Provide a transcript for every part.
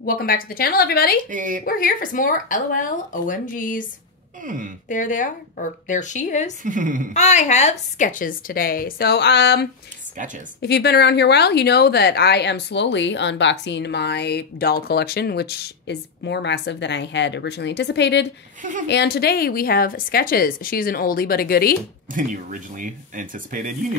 Welcome back to the channel, everybody. Hey. We're here for some more LOL OMGs. Hmm. There they are, or there she is. I have sketches today. So, um, Sketches. if you've been around here a while, you know that I am slowly unboxing my doll collection, which is more massive than I had originally anticipated. and today we have sketches. She's an oldie but a goodie. Than you originally anticipated. You knew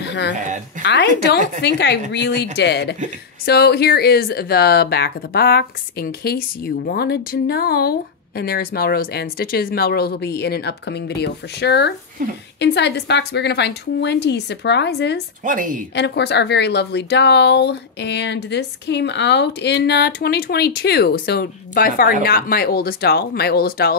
what Uh-huh. you had. I don't think I really did. So here is the back of the box in case you wanted to know. And there's Melrose and Stitches. Melrose will be in an upcoming video for sure. Inside this box, we're going to find 20 surprises. 20. And of course, our very lovely doll. And this came out in uh, 2022. So by Not far not old. my oldest doll. My oldest doll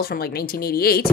is from like 1988.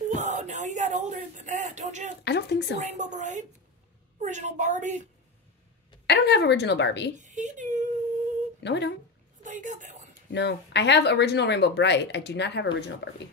Whoa, now you got older than that, don't you? I don't think so. Rainbow Brite, original Barbie. I don't have original Barbie. You do. No, I don't. I thought you got that one. No, I have original Rainbow Brite. I do not have original Barbie.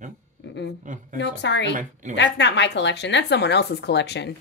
No? Mm-mm. Oh, Nope, that's- sorry. never mind. Anyways. That's not my collection. That's someone else's collection.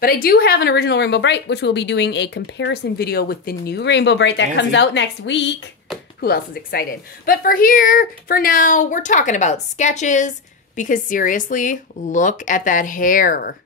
But I do have an original Rainbow Brite, which we'll be doing a comparison video with the new Rainbow Brite that comes out next week. Who else is excited? But for here, for now, we're talking about sketches because seriously, look at that hair.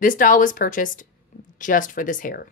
This doll was purchased just for this hair.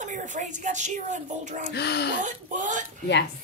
Let me rephrase. You got She-Ra and Voltron. what? What? Yes,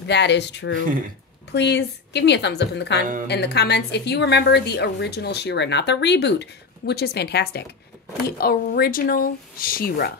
that is true. Please give me a thumbs up in the con in the um, comments if you remember the original She-Ra, not the reboot, which is fantastic. The original She-Ra.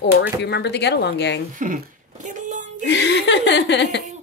Or if you remember the Get Along Gang. Get along, gang. Get along, gang.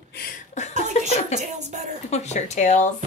I like the Shirt Tales better. Oh, sure, Tails.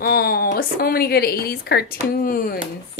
Oh, so many good 80s cartoons.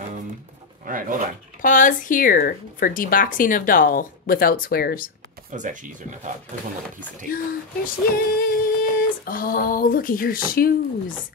Um, alright, hold on. Pause here for deboxing of doll without swears. That was actually easier than I thought. There's one little piece of tape. There she is. Oh, look at your shoes.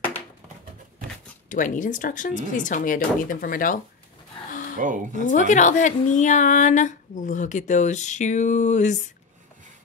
Do I need instructions? Please tell me I don't need them for my doll. Whoa. Look fun. at all that neon. Look at those shoes.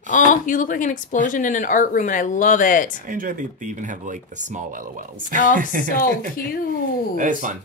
Oh, you look like an explosion in an art room, and I love it. I enjoy that they even have, like, the small LOLs. Oh, so cute. that is fun.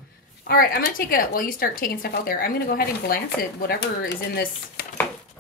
All right, I'm gonna take a. While you start taking stuff out there, I'm gonna go ahead and glance at whatever is in this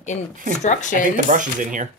instructions. I think the brush is in here.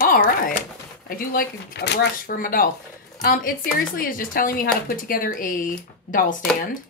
All right. I do like a, a brush for my doll. Um, it seriously is just telling me how to put together a doll stand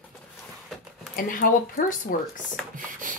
and how a purse works.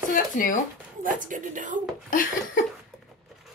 So that's new. Well, that's good to know.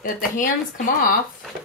that the hands come off.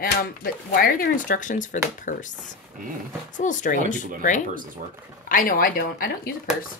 Um, but why are there instructions for the purse? Mm. It's a little A strange, know right? how purses work. I know I don't. I don't use a purse.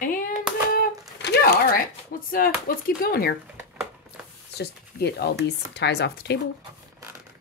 And uh, yeah, all right. Let's uh, let's keep going here. Let's just get all these ties off the table.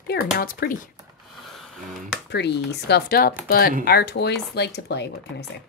There, now it's pretty. Pretty scuffed up, but our toys like to play. What can I say?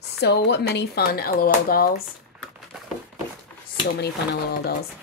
So many fun LOL dolls. So many fun LOL dolls.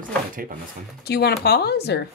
There's a lot of tape on this one. Do you want to pause or?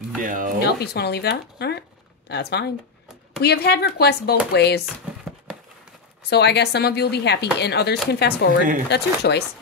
No. Nope, you just want to leave that? All right. That's fine. We have had requests both ways. So I guess some of you will be happy and others can fast forward. That's your choice.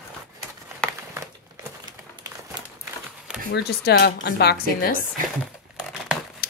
We're just uh, unboxing this.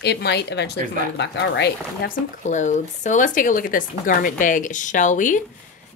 It might eventually There's come out of the box. All right, we have some clothes. So let's take a look at this garment bag, shall we?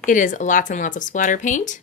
It is lots and lots of splatter paint.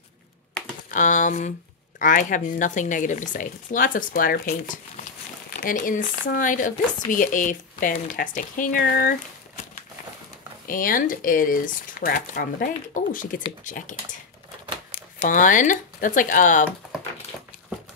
Um, I have nothing negative to say. It's lots of splatter paint. And inside of this, we get a fantastic hanger. And it is trapped on the bag. Oh, she gets a jacket. Fun. That's like a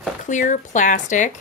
clear plastic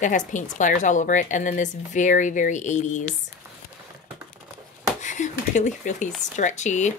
that has paint splatters all over it. And then this very, very 80s. really, really stretchy.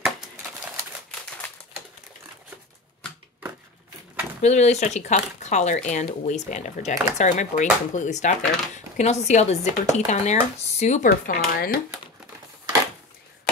Really, really stretchy cuff, collar, and waistband of her jacket. Sorry, my brain completely stopped there. You can also see all the zipper teeth on there. Super fun.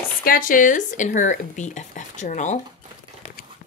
Sketches in her BFF journal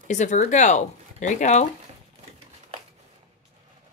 is a Virgo. There you go.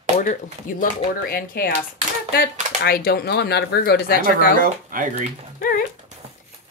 Order. You love order and chaos. Ah, that I don't know. I'm not a Virgo. Does that I'm check a Virgo. out? I agree. All right.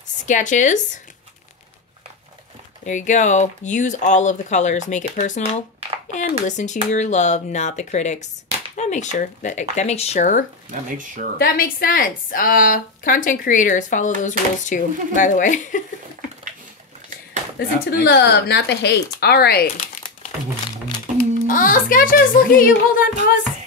Sketches. There you go. Use all of the colors. Make it personal. And listen to your love, not the critics. That makes sure. That that makes sure. That makes sure. That makes sense. Uh, content creators follow those rules too. by the way, listen That to the love, sure. not the hate. All right. Oh, sketches! Look at you. Hold on. Pause.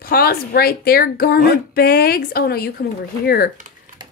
Pause right there. Garment What? bags. Oh no, you come over here.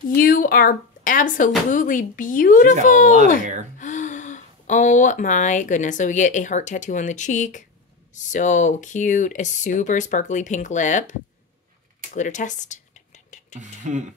You are absolutely She's beautiful. got a lot of hair. Oh my goodness. So we get a heart tattoo on the cheek. So cute. A super sparkly pink lip. Glitter test.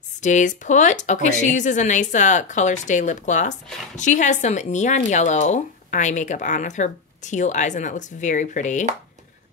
Stays put. Okay, she uses a nice uh, color stay lip gloss. She has some neon yellow eye makeup on with her teal eyes, and that looks very pretty.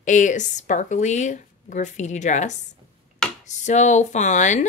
A sparkly graffiti dress. So fun.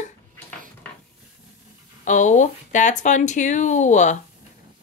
Oh, that's fun too.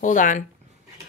Hold on.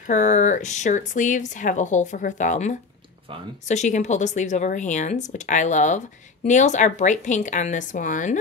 Her shirt sleeves have a hole for her thumb, Fun. so she can pull the sleeves over her hands, which I love. Nails are bright pink on this one.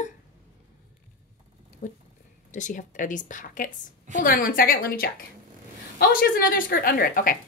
What does she have? Are these pockets? Hold on one second. Let me check. Oh, she has another skirt under it. Okay.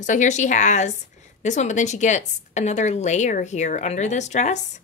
So here she has this one, but then she gets another layer here under this dress.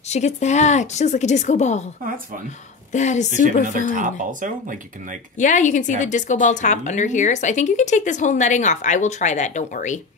She gets that. She looks like a disco ball. Oh, that's fun. That is Does she have super another fun. top also? Like you can like. Yeah, you can see the disco ball top under here. So I think you can take this whole netting off. I will try that, don't worry.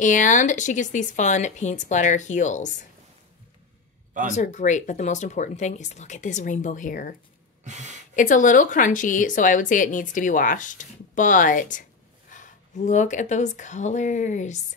And she gets these fun paint splatter heels. Fun. Those are great, but the most important thing is look at this rainbow hair. It's a little crunchy, so I would say it needs to be washed. But look at those colors.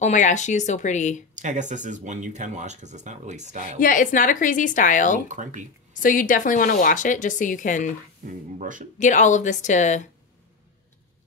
Oh my gosh, she is so pretty. I guess this is one you can wash because it's not really styled. Yeah, it's not a crazy A style. little crimpy. So you definitely want to wash it just so you can Mm, Brush it. get all of this to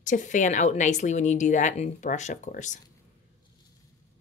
to fan out nicely when you do that and brush of course.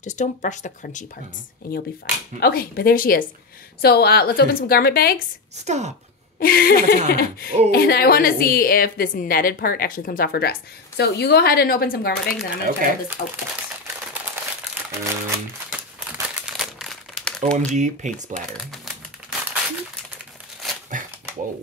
Just don't brush the crunchy parts and you'll be fine. Okay but there she is. So uh, let's open some garment bags. Stop. Oh. and i want to see if this netted part actually comes off her dress. So you go ahead and open some garment bags and i'm going to try out this outfit. Um, OMG paint splatter. Whoa.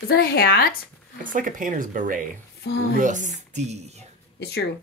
is that a hat It's like a painter's beret. Fine. Rusty. it's true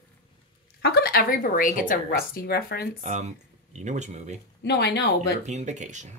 how come every beret gets a Hilarious. rusty reference Um, you know which movie? no i know but European Vacation.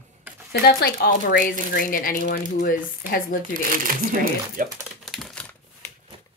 but that's like all berets ingrained in anyone who is has lived through the 80s right Yep.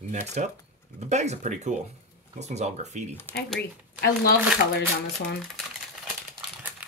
Next up, the bags are pretty cool. This one's all graffiti. I agree. I love the colors on this one.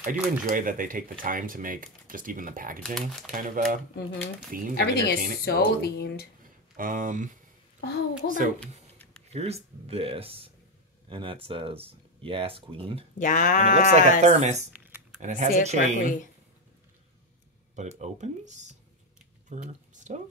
I do enjoy that they take the time to make just even the packaging kind of uh, themed. and Everything is so Whoa. themed. Um, Oh, hold so on. here's this, and that says "Yes, Queen," Yeah. and it looks like a thermos, and it has Say a it chain, correctly. but it opens for stuff,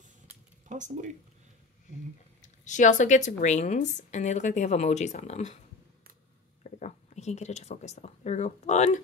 possibly. She also gets rings, and they look like they have emojis on them. There we go. I can't get it to focus though. There we go. Fun.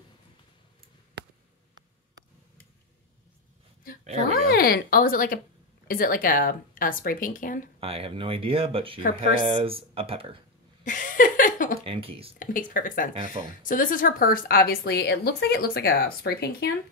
There. Fun. Oh, is it like a? Is it like a, a spray paint can? I have no idea, but she Her purse- has a pepper and keys It makes perfect sense. and a phone. So this is her purse. Obviously, it looks like it looks like a spray paint can,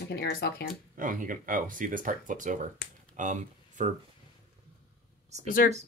like an aerosol can. Oh, you can. Oh, see, this part flips over. Um, for Those are speakers.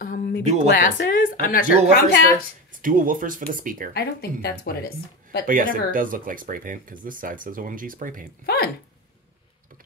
um maybe Dual glasses. woofers. I'm not Dual sure. Compact. For, it's dual woofers for the speaker. I don't think that's what it is. But, But yes, whatever. it does look like spray paint because this side says OMG spray paint. Fun.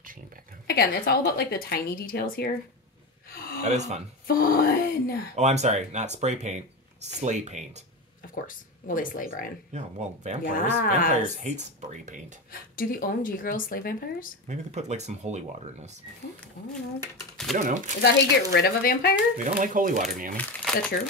Put the chain back on. Again, it's all about like the tiny details here. That is fun. Fun. Oh, I'm sorry, not spray paint, slay paint. Of course. Well, they slay Brian. Yeah, well, vampires. Yes. Vampires hate spray paint. Do the OMG girls slay vampires? Maybe they put like some holy water in this. I don't know. We don't know. Is that how you get rid of a vampire? We don't like holy water, Naomi. Is that true?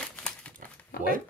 What?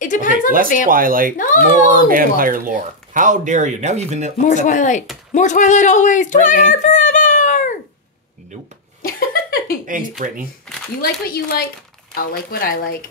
It depends Okay, on less the vamp. Twilight, No! more vampire lore. How dare you? Now you've been More upset- Twilight. More Twilight always. Brittany. Twilight forever. Nope. Thanks, Brittany. you like what you like. I'll like what I like.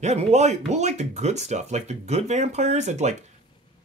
Yeah, and we'll, like- we'll like the good stuff, like the good vampires that like,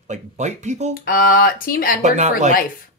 like bite people, Uh, Team Edward not for like- life.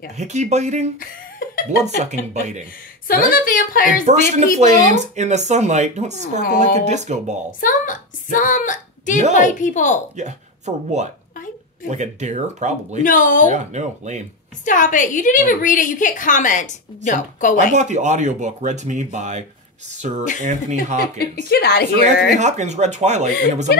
hickey biting, blood sucking biting. Some of the vampires They burst into people. flames in the sunlight. Don't sparkle like a disco ball. Some some did No. bite people. Yeah, for what? I Like a dare, probably. No. Yeah, no, lame. stop it. You didn't even read it. You can't comment. No, Some- go away. I bought the audiobook read to me by Sir Anthony Hopkins. Get outta Sir here. Sir Anthony Hopkins read Twilight, and it was outta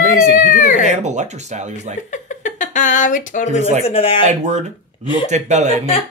amazing. He did it in Hannibal Lecter style. He was like, I would totally listen like, to that. Edward looked at Bella and went,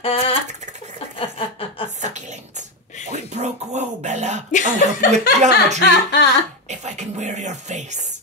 Succulent. Quid pro quo, Bella. I'll help you with geometry if I can wear your face.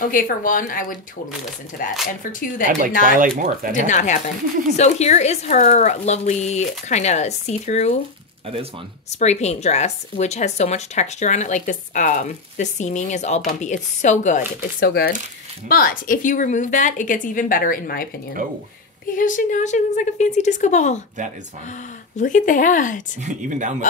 Okay, for one, I would totally listen to that, and for two, that I'd did like not Twilight more if that did happened. not happen. so here is her lovely kind of see-through That is fun. spray paint dress, which has so much texture on it. Like this, um, the seaming is all bumpy. It's so good. It's so good. But if you remove that, it gets even better, in my opinion. Oh, Because she now she looks like a fancy disco ball. that is fun. Look at that. Even down with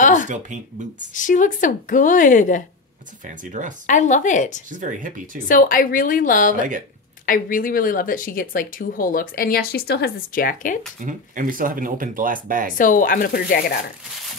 them still paint boots. She looks so good. That's a fancy dress. I love it. She's very hippie too. So I really love. I like it. I really, really love that she gets like two whole looks. And yes, she still has this jacket. hmm And we still haven't opened the last bag, So I'm gonna put her jacket on her,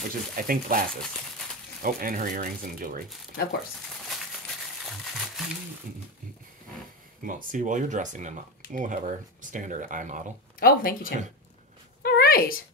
which is I think glasses. Oh, and her earrings and jewelry. of course. Well, see while you're dressing them up, we'll have our standard eye model. Oh, thank you, Tim. All right.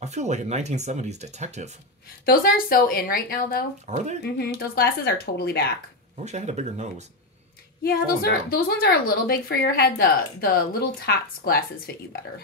I feel like a 1970s detective. Those are so in right now, though. Are they? Mm-hmm. Those glasses are totally back. I wish I had a bigger nose. Yeah, those are down. those ones are a little big for your head. The the little tots glasses fit you better.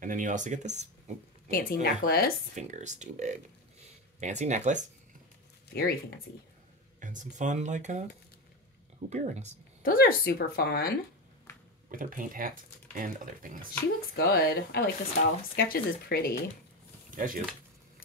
And then you also get this oh, Fancy Ugh. necklace, fingers too big. Fancy necklace very fancy. and some fun like uh hoop earrings Those are super fun. With her paint hat and other things. She looks good. I like this doll. Sketches is pretty. Yeah, she is.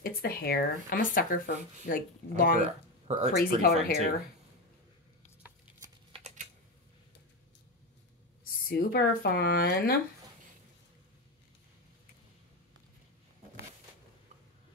It's the hair. I'm a sucker for like I like long, her, her crazy pretty colored hair. Too. Super fun.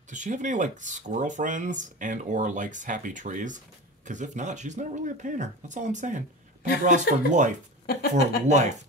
Does she have any like squirrel friends and or likes happy trees? Because if not, she's not really a painter. That's all I'm saying. Bob Ross for life, for life.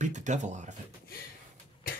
Beat the devil out of it.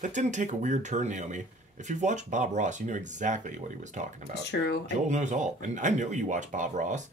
That didn't take a weird turn, Naomi. If you've watched Bob Ross, you know exactly what he was talking about. It's true. Joel knows all, and I know you watch Bob Ross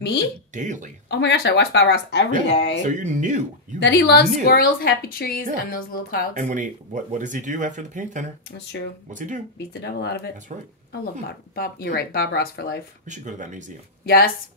Me? daily. Oh my gosh, I watch Bob Ross every day. So you knew you that he loves knew. squirrels, happy trees, Yeah. and those little clouds. And when he what what does he do after the paint thinner? That's true. What's he do? Beat the devil out of it. That's right. I love hmm. Bob. Bob. You're right. Bob Ross for life. We should go to that museum. Yes.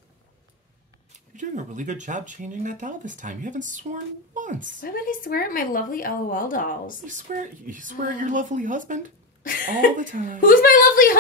You're doing a really good job changing that doll this time. You haven't sworn once. Why would I swear at my lovely LOL dolls? You swear you swear at your lovely husband all the time. Who's my lovely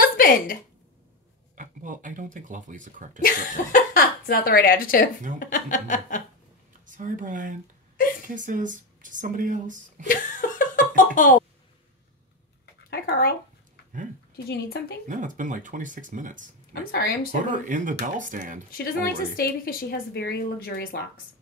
husband? Uh, well, I don't think lovely is the correct description. it's not the right adjective. no. mm-mm. Sorry, Brian. Kisses to somebody else. oh. Hi, Carl. Yeah. Did you need something? No, it's been like 26 minutes. I'm sorry. I'm just. Put her in the doll stand. She doesn't like to stay because she has very luxurious locks.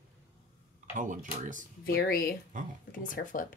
How luxurious. Very. Oh, Look at his hair flip.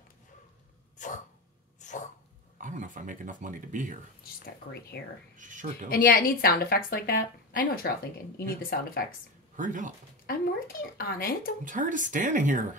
I don't know if I make enough money to be here. She's got great hair. She sure does. And yeah, it needs sound effects like that. I know what you're all thinking. You need the sound effects. Hurry up. I'm working on it. I'm tired of standing here.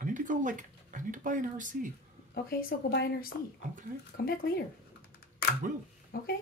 I need to go, like, I need to buy an RC. Okay, so go buy an RC. Okay, Come back later. I will. Okay.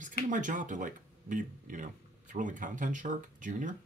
It's kind of my job to, like, be, you know, thrilling content shark junior.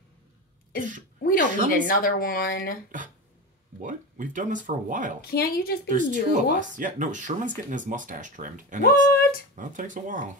Is, we don't need another one. What? We've done this for a while. Can't you just be There's you? two of us. Yeah, no, Sherman's getting his mustache trimmed. And What? That takes a while.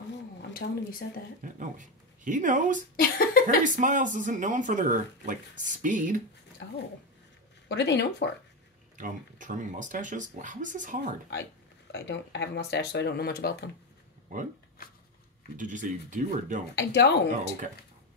Oh, I'm telling him you said that. Yeah, no, he knows. Harry Smiles isn't known for their, like, speed. Oh. What are they known for? Um, trimming mustaches? How is this hard? I I don't I have a mustache, so I don't know much about them. What? Did you say you do or don't? I don't. Oh, okay.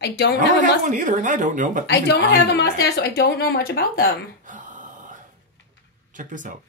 I don't I have don't a have one either, and I don't know, but I don't have a know that. mustache, so I don't know much about them. Check this out.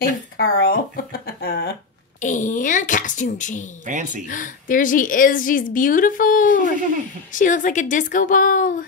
Thanks, Carl. and costume change. Fancy. There she is. She's beautiful. she looks like a disco ball.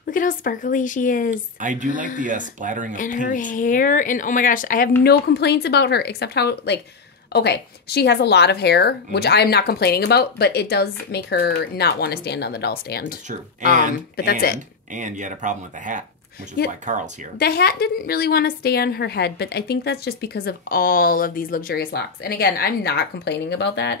Look at how sparkly she is. I do like the uh, splattering of And paint. her hair. And oh my gosh, I have no complaints about her except how, like, okay, she has a lot of hair, which Mm-hmm. I'm not complaining about, but it does make her not want to stand on the doll stand. It's true. Um, but that's and, it. And you had a problem with the hat, which is Yeah. why Carl's here. The hat didn't really want to stay on her head, but I think that's just because of all of these luxurious locks. And again, I'm not complaining about that.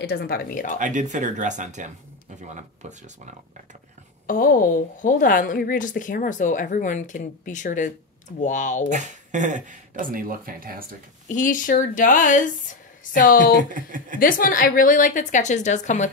It doesn't bother me at all. I did fit her dress on Tim. If you want to put this one out back up here. Oh, hold on. Let me readjust the camera so everyone can be sure to. Wow. Doesn't he look fantastic? he sure does. So this one, I really like that Sketches does come with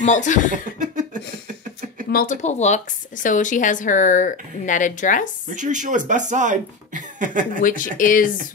multiple multiple looks. So she has her netted dress, Make sure you show his best side. which is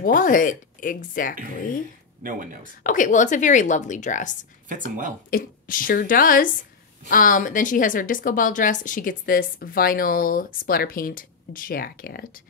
what exactly? no one knows. Okay, well, it's a very lovely dress. Fits him well. It sure does. Um, then she has her disco ball dress. She gets this vinyl splatter paint jacket.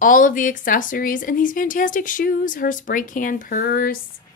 All of the accessories and these fantastic shoes, her spray can purse.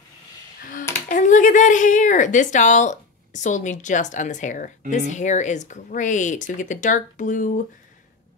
And look at that hair. This doll sold me just on this hair. This mm-hmm. hair is great. So we get the dark blue,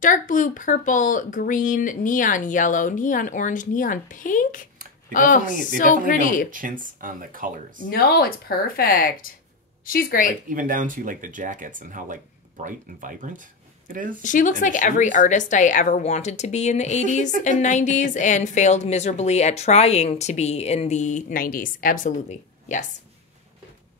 dark blue, purple, green, neon yellow, neon orange, neon pink. They Oh, so pretty. Don't chintz on the colors. No, it's perfect. She's great. Like even down to like the jackets and how like bright and vibrant it is. She looks And like every shoes. artist I ever wanted to be in the 80s and 90s and failed miserably at trying to be in the 90s. Absolutely. Yes.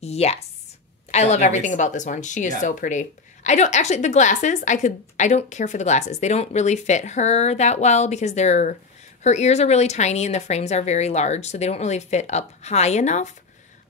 Yes. I Yeah, love no, everything about this one. She is yeah. so pretty. I don't actually the glasses, I could I don't care for the glasses. They don't really fit her that well because they're her ears are really tiny and the frames are very large, so they don't really fit up high enough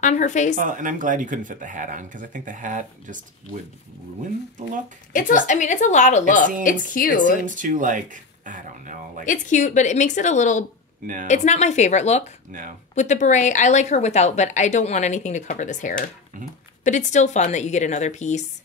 on her face. Well, and I'm glad you couldn't fit the hat on because I think the hat just would ruin the look. It it's just- a I mean it's a lot of it look. seems- it's cute. It seems too like I don't know. Like it's cute, but it makes it a little no. it's not my favorite look. No. with the beret i like her without but i don't want anything to cover this hair Mm-hmm. but it's still fun that you get another piece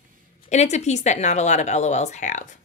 and it's a piece that not a lot of lols have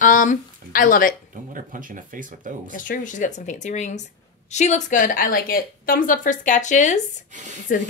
um i love it Don't let her punch you in the face with those. that's true she's got some fancy rings she looks good i like it thumbs up for sketches So,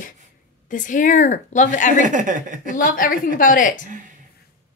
this hair love every love everything about it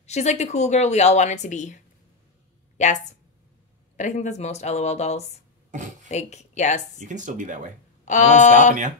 she's like the cool girl we all wanted to be yes but i think that's most lol dolls like yes You can still be that way. No Uh, one's stopping you.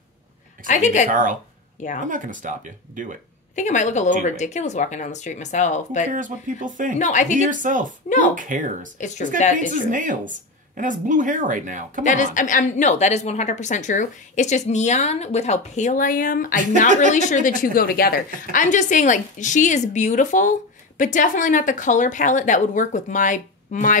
Except I think maybe I- Carl. yeah I'm not going to stop you. Do it. I think I might look a little Do it. ridiculous walking down the street myself, Who but cares what people think? No, I think be it- yourself. No. Who cares? It's true. This guy That paints is his true. nails and has blue hair right now. Come that on. is, I'm, I'm no, that is 100% true. It's just neon with how pale I am. I'm not really sure the two go together. I'm just saying, like, she is beautiful, but definitely not the color palette that would work with my my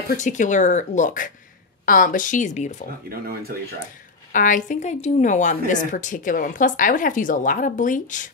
particular look. Um, but she is beautiful. you don't know until you try. I think I do know on this particular one. Plus, I would have to use a lot of bleach.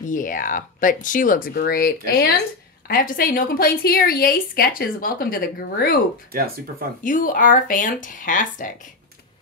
Yeah, but she looks great. Yeah, she and does. I have to say, no complaints here. Yay, sketches. Welcome to the group. Yeah, super fun. You are fantastic.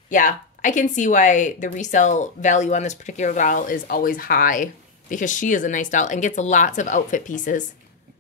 Yeah, I can see why the resale value on this particular doll is always high because she is a nice doll and gets lots of outfit pieces.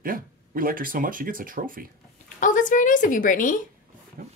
Yeah, we liked her so much she gets a trophy. Oh, that's very nice of you, Brittany. Yep.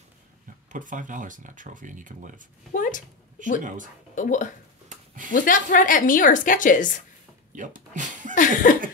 Put five dollars in that trophy and you can live. What? She What- knows. Wha- Was that threat at me or sketches? Yep.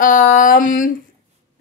Um,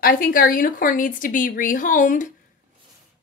I think our unicorn needs to be rehomed.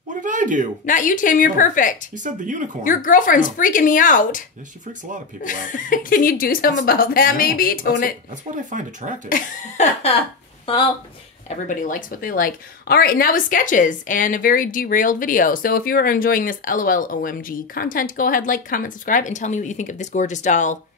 what did I do? Not you, Tim. You're Oh. perfect. You said the unicorn. Your girlfriend's Oh. freaking me out. Yeah, she freaks a lot of people out. Can you do something about that? No, maybe that's tone what- it. That's what I find attractive. Well, everybody likes what they like. All right, and that was sketches and a very derailed video. So if you are enjoying this LOL OMG content, go ahead, like, comment, subscribe, and tell me what you think of this gorgeous doll.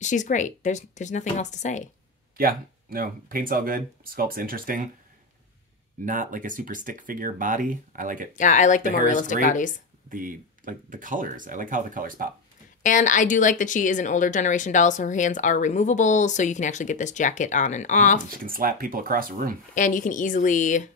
She's great. There's there's nothing else to say. yeah, no, paint's all good. Sculpt's interesting. Not like a super stick figure body. I like it. Yeah, I like the, more realistic bodies. The like the colors. I like how the colors pop. And I do like that she is an older generation doll, so her hands are removable, so you can actually get this jacket on and mm-hmm. off. She can slap people across the room. and you can easily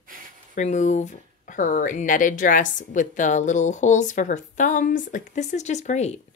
remove her netted dress with the little holes for her thumbs. Like this is just great.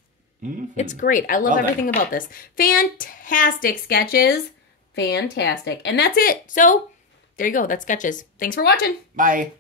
Mm-hmm. It's great. I love Well everything about this. Fantastic sketches. Fantastic. And that's it. So there you go. That's sketches. Thanks for watching. Bye.